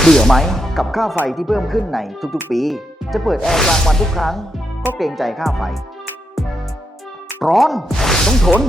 เบื่อไหมกับค่าไฟที่เพิ่มขึ้นในทุกๆปี จะเปิดแอร์กลางวันทุกครั้ง ก็เกรงใจค่าไฟ ร้อนต้องทน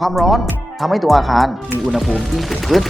ความร้อนทำให้ตัวอาคารมีอุณหภูมิที่สูงขึ้น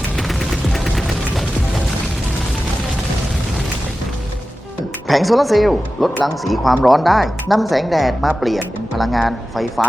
แผงโซลาร์เซลล์ลดรังสีความร้อนได้นำแสงแดดมาเปลี่ยนเป็นพลังงานไฟฟ้า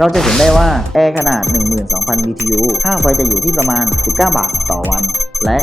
เราจะเห็นได้ว่าแอร์ขนาด 12,000 BTU ค่าไฟจะอยู่ที่ประมาณ 19 บาทต่อวัน และ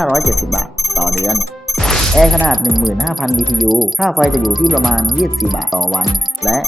570 บาทต่อเดือน แอร์ขนาด 15,000 BTU ค่าไฟจะอยู่ที่ประมาณ 24 บาทต่อวัน และ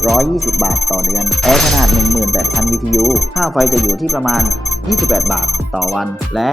720 บาทต่อเดือน แอร์ขนาด 18,000 BTU ค่าไฟจะอยู่ที่ประมาณ 28 บาทต่อวัน และ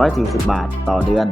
840 บาทต่อเดือน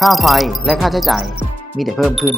ค่าไฟและค่าใช้จ่ายมีแต่เพิ่มขึ้น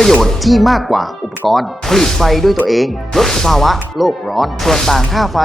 ประโยชน์ที่มากกว่าอุปกรณ์ ผลิตไฟด้วยตัวเอง ลดภาวะโลกร้อน ส่วนต่างค่าไฟ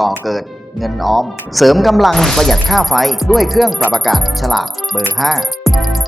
ก่อเกิดเงินออม เสริมกำลังประหยัดค่าไฟด้วยเครื่องปรับอากาศฉลากเบอร์ 5